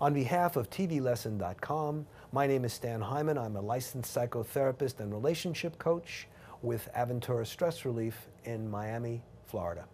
On behalf of TVLesson.com, my name is Stan Hyman. I'm a licensed psychotherapist and relationship coach with Aventura Stress Relief in Miami, Florida.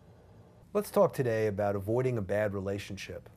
Let's talk today about avoiding a bad relationship.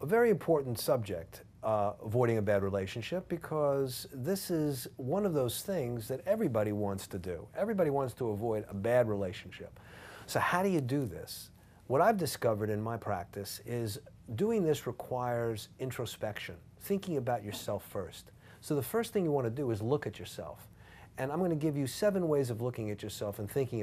A very important subject, uh, avoiding a bad relationship, because this is one of those things that everybody wants to do. Everybody wants to avoid a bad relationship. So how do you do this? What I've discovered in my practice is doing this requires introspection, thinking about yourself first. So the first thing you want to do is look at yourself. And I'm going to give you seven ways of looking at yourself and thinking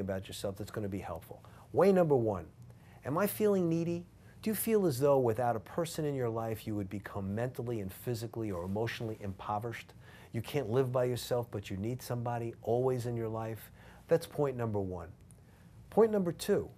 about yourself that's going to be helpful. Way number one, Am I feeling needy? Do you feel as though without a person in your life you would become mentally and physically or emotionally impoverished? You can't live by yourself, but you need somebody always in your life? That's point number one. Point number two,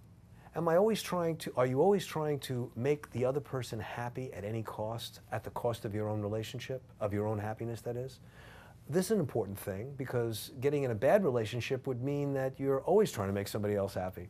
am I always trying to, are you always trying to make the other person happy at any cost, at the cost of your own relationship, of your own happiness, that is? This is an important thing because getting in a bad relationship would mean that you're always trying to make somebody else happy.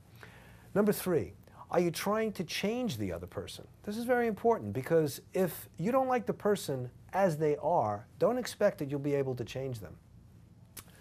Number three, are you trying to change the other person? This is very important because if you don't like the person as they are, don't expect that you'll be able to change them.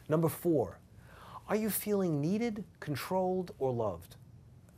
Number four, are you feeling needed, controlled, or loved?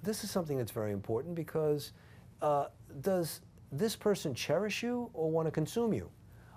This is something that's very important because uh, does this person cherish you or want to consume you?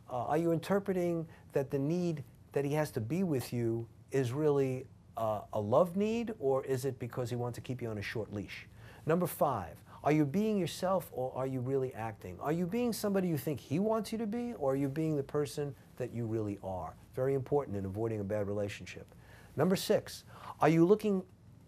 Uh, are you interpreting that the need that he has to be with you is really uh, a love need or is it because he wants to keep you on a short leash? Number five, are you being yourself or are you really acting? Are you being somebody you think he wants you to be or are you being the person that you really are? Very important in avoiding a bad relationship. Number six, are you looking,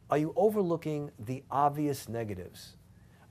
are you overlooking the obvious negatives?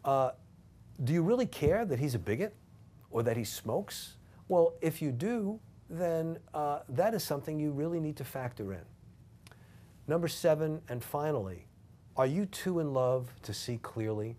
Uh, do you really care that he's a bigot or that he smokes? Well, if you do, then uh, that is something you really need to factor in. Number seven, and finally, are you too in love to see clearly?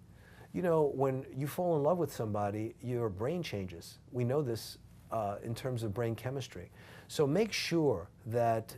You know, when you fall in love with somebody, your brain changes. We know this uh, in terms of brain chemistry. So make sure that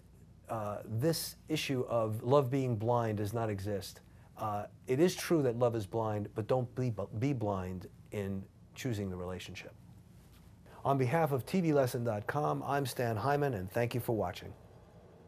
uh, this issue of love being blind does not exist. Uh, it is true that love is blind, but don't be, be blind in choosing the relationship. On behalf of TVLesson.com, I'm Stan Hyman, and thank you for watching.